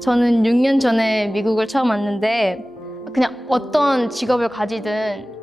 저는 6년 전에 미국을 처음 왔는데 그냥 어떤 직업을 가지든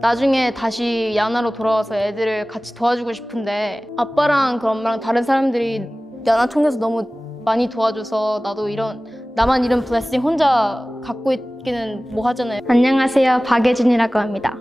나중에 다시 야나로 돌아와서 애들을 같이 도와주고 싶은데 아빠랑 그 엄마랑 다른 사람들이 야나 통해서 너무 많이 도와줘서 나도 이런 나만 이런 블레싱 혼자 갖고 있기는 뭐 하잖아요. 안녕하세요. 박예진이라고 합니다.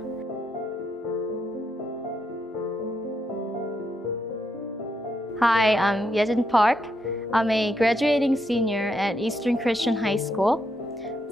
Hi, I'm Yejin Park. I'm a graduating senior at Eastern Christian High School.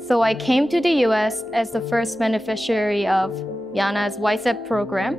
So I came to the US as the first beneficiary of Yana's YSAP program,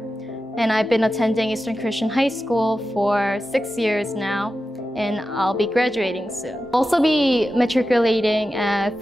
and I've been attending Eastern Christian High School for six years now, and I'll be graduating soon. I'll also be matriculating at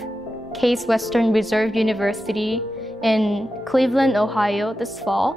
Case Western Reserve University in Cleveland, Ohio this fall.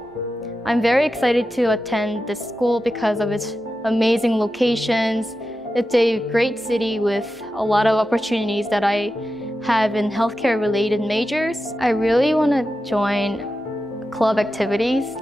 I'm very excited to attend this school because of its amazing locations. It's a great city with a lot of opportunities that I have in healthcare related majors. I really want to join club activities.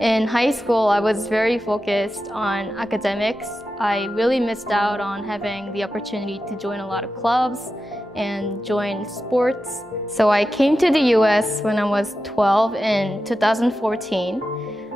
In high school, I was very focused on academics. I really missed out on having the opportunity to join a lot of clubs and join sports. So I came to the US when I was 12 in 2014.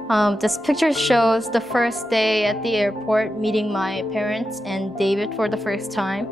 Um, this picture shows the first day at the airport meeting my parents and David for the first time.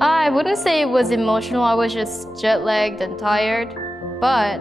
I wouldn't say it was emotional, I was just jet lagged and tired. But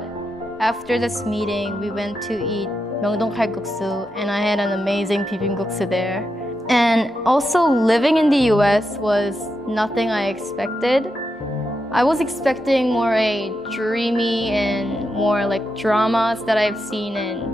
after this meeting, we went to eat Myeongdong Kalguksu and I had an amazing bibimbap there. And also living in the US was nothing I expected. I was expecting more a dreamy and more like dramas that I've seen in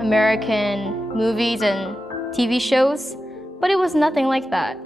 American movies and TV shows, but it was nothing like that.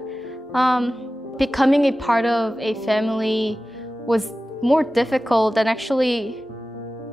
Um, becoming a part of a family was more difficult and actually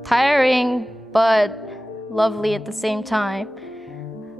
tiring, but lovely at the same time.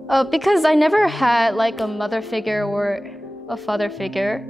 Uh, because I never had like a mother figure or a father figure.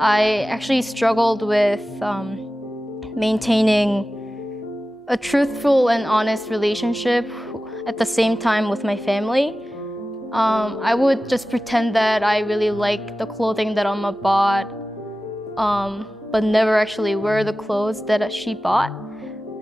I actually struggled with um, maintaining a truthful and honest relationship at the same time with my family. Um, I would just pretend that I really like the clothing that Amma bought, um, but never actually wear the clothes that she bought.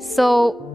So,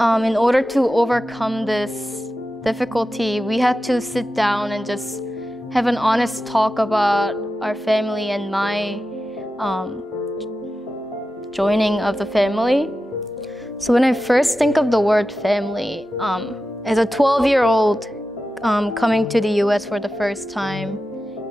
um, in order to overcome this difficulty, we had to sit down and just have an honest talk about our family and my um, joining of the family. So when I first think of the word family, um, as a 12 year old um, coming to the US for the first time,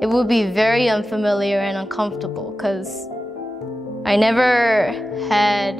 it would be very unfamiliar and uncomfortable because I never had,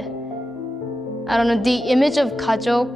I don't know, the image of kajok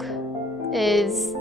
is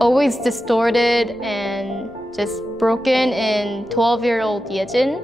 always distorted and just broken in 12 year old Yejin.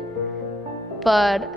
But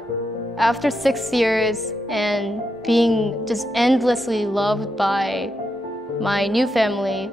after six years and being just endlessly loved by my new family,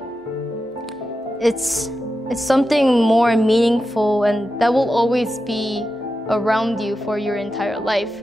it's it's something more meaningful and that will always be around you for your entire life.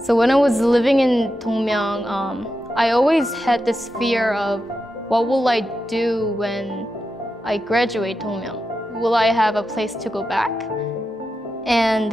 So when I was living in Dongmyeong, um, I always had this fear of what will I do when I graduate Dongmyeong? Will I have a place to go back? And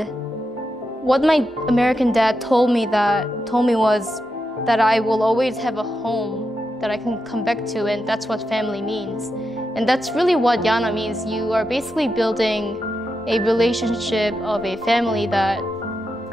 what my American dad told me that told me was that I will always have a home that I can come back to and that's what family means. And that's really what Yana means. You are basically building a relationship of a family that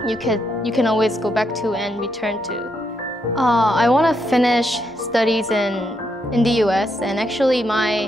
you can you can always go back to and return to. Uh, I want to finish studies in in the U.S. and actually my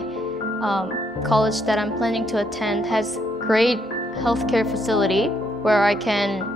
um, college that I'm planning to attend has great healthcare facility where I can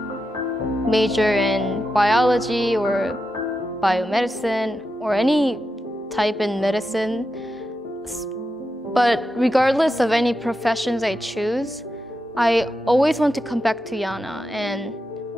major in biology or biomedicine or any type in medicine. But regardless of any professions I choose, I always want to come back to Yana and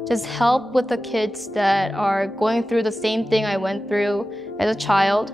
just help with the kids that are going through the same thing I went through as a child.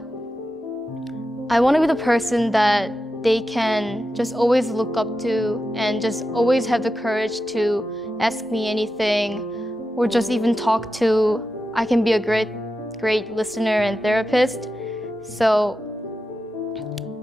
I want to be the person that they can just always look up to and just always have the courage to ask me anything or just even talk to. I can be a great, great listener and therapist. So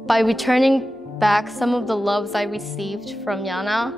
by returning back some of the loves I received from Yana,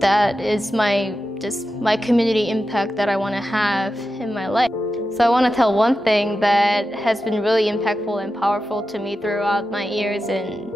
that is my just my community impact that I want to have in my life. So I want to tell one thing that has been really impactful and powerful to me throughout my years in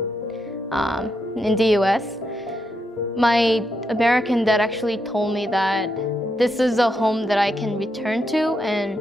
um, in the U.S. My American dad actually told me that this is a home that I can return to, and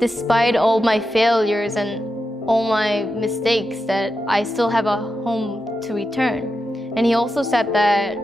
despite all my failures and all my mistakes, that I still have a home to return. And he also said that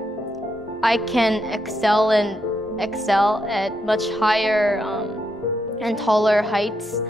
I can excel and excel at much higher um, and taller heights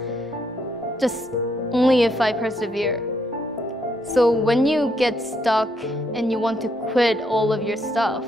just only if I persevere. So when you get stuck and you want to quit all of your stuff,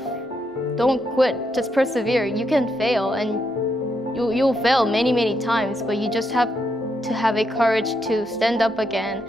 don't quit, just persevere. You can fail and you, you'll fail many, many times, but you just have to have a courage to stand up again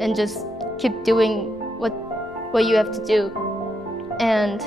and just keep doing what, what you have to do. And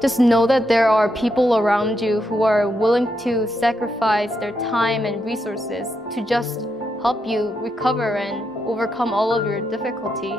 just know that there are people around you who are willing to sacrifice their time and resources to just help you recover and overcome all of your difficulty.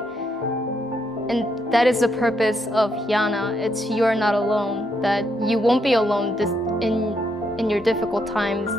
And that is the purpose of Yana. It's you're not alone, that you won't be alone this, in, in your difficult times,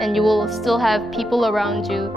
and you will still have people around you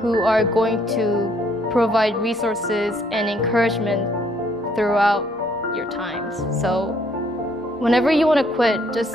who are going to provide resources and encouragement throughout your times. So whenever you want to quit, just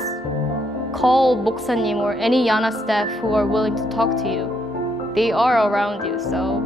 call Moksanim or any Yana staff who are willing to talk to you. They are around you, so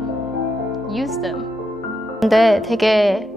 use them. 근데 되게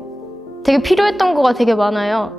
되게 필요했던 거가 되게 많아요.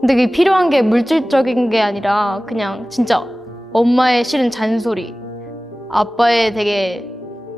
근데 필요한 게 물질적인 게 아니라 그냥 진짜 엄마의 싫은 잔소리, 아빠의 되게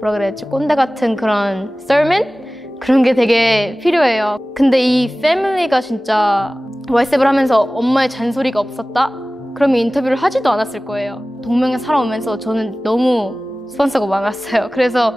뭐라 그래야지 꼰대 같은 그런 sermon 그런 게 되게 필요해요. 근데 이 패밀리가 진짜 와이셉을 하면서 엄마의 잔소리가 없었다? 그러면 인터뷰를 하지도 않았을 거예요. 동명에 살아오면서 저는 너무 스폰서가 많았어요. 그래서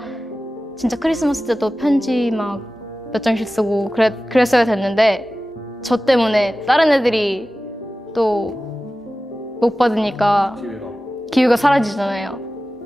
진짜 크리스마스 때도 편지 막 몇 장씩 쓰고 그랬, 그랬어야 됐는데 저 때문에 다른 애들이 또 못 받으니까 기회가 사라지잖아요.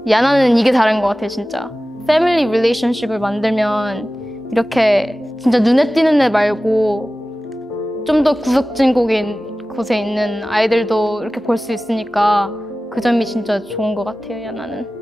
야나는 이게 다른 것 같아요, 진짜. 패밀리 릴레이션십을 만들면 이렇게 진짜 눈에 띄는 애 말고 좀 더 구석진곡인 곳에 있는 아이들도 이렇게 볼 수 있으니까 그 점이 진짜 좋은 것 같아요, 야나는.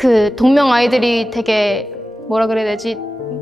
그 동명 아이들이 되게 뭐라 그래야 되지?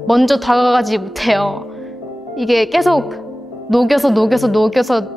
먼저 다가가지 못해요. 이게 계속 녹여서 녹여서 녹여서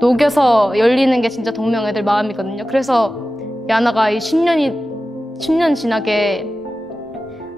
녹여서 열리는 게 진짜 동명 애들 마음이거든요. 그래서 야나가 이 10년이 10년 지나게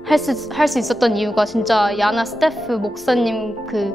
할수 할 수 있었던 이유가 진짜 야나 스태프 목사님 그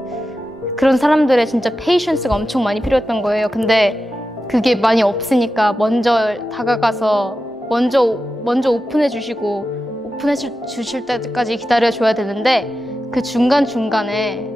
그런 사람들의 진짜 페이션스가 엄청 많이 필요했던 거예요. 근데 그게 많이 없으니까 먼저 다가가서 먼저 먼저 오픈해 주시고 오픈해 주실 때까지 기다려 줘야 되는데 그 중간 중간에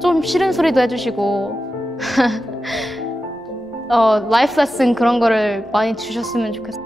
좀 싫은 소리도 해주시고 어, 라이프 레슨 그런 거를 많이 주셨으면 좋겠어요.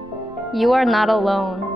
You are not alone.